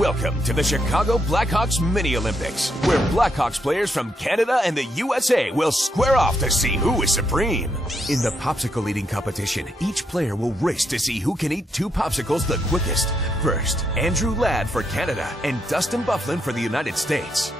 Welcome to the Chicago Blackhawks Mini Olympics, where Blackhawks players from Canada and the USA will square off to see who is supreme. In the popsicle eating competition, each player will race to see who can eat two popsicles the quickest. First, Andrew Ladd for Canada and Dustin Byfuglien for the United States.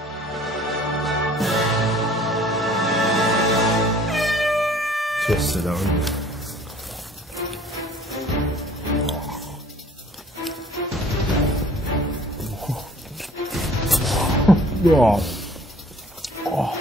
Just sit down. Oh. Oh.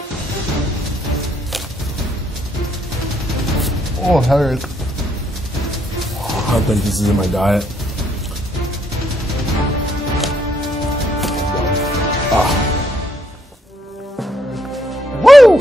Oh, headache. I don't think this is in my diet. Woo!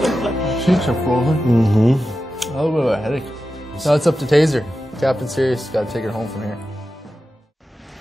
Cheeks are frozen. Mm-hmm. A little bit of a headache. Now it's up to Tazer. Captain Serious got to take it home from here.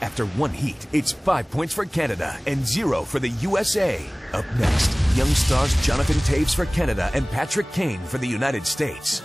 After one heat, it's five points for Canada and zero for the USA. Up next, young stars Jonathan Toews for Canada and Patrick Kane for the United States.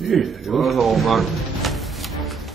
Jeez, that was all man.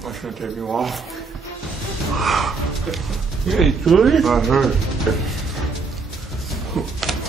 That's gonna take me a while. Yeah, you good? I heard.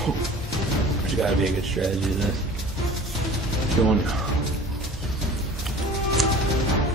There's gotta be a good strategy in this. Killing you.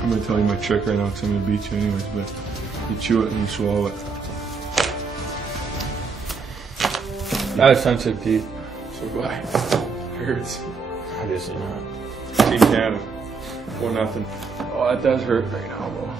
I'm gonna tell you my trick right now because I'm gonna beat you anyways, but you chew it and you swallow it. I have sensitive teeth. So do I. Hurts. Obviously not. Team Canada. Four nothing. Oh, that does hurt right now, though.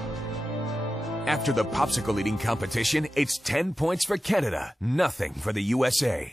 After the popsicle eating competition, it's 10 points for Canada, nothing for the USA.